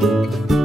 Música